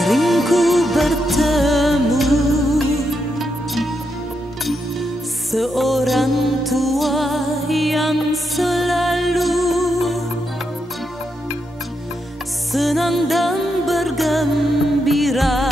Sering bertemu. Seorang tua yang selalu Senang dan bergembira.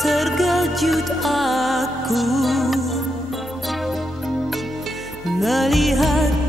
Terkejut aku Melihat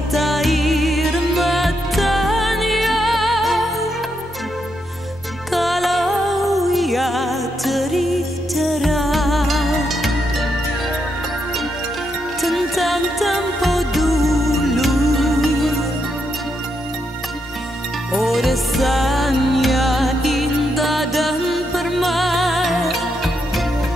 Desanya indah dan permai.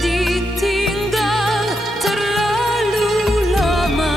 Ditinggal terlalu lama.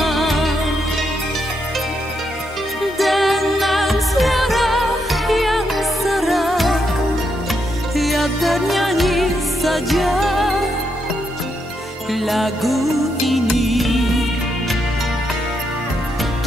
Dengan suara yang serak Ya bernyanyi saja. Lagu ini.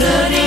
Teringat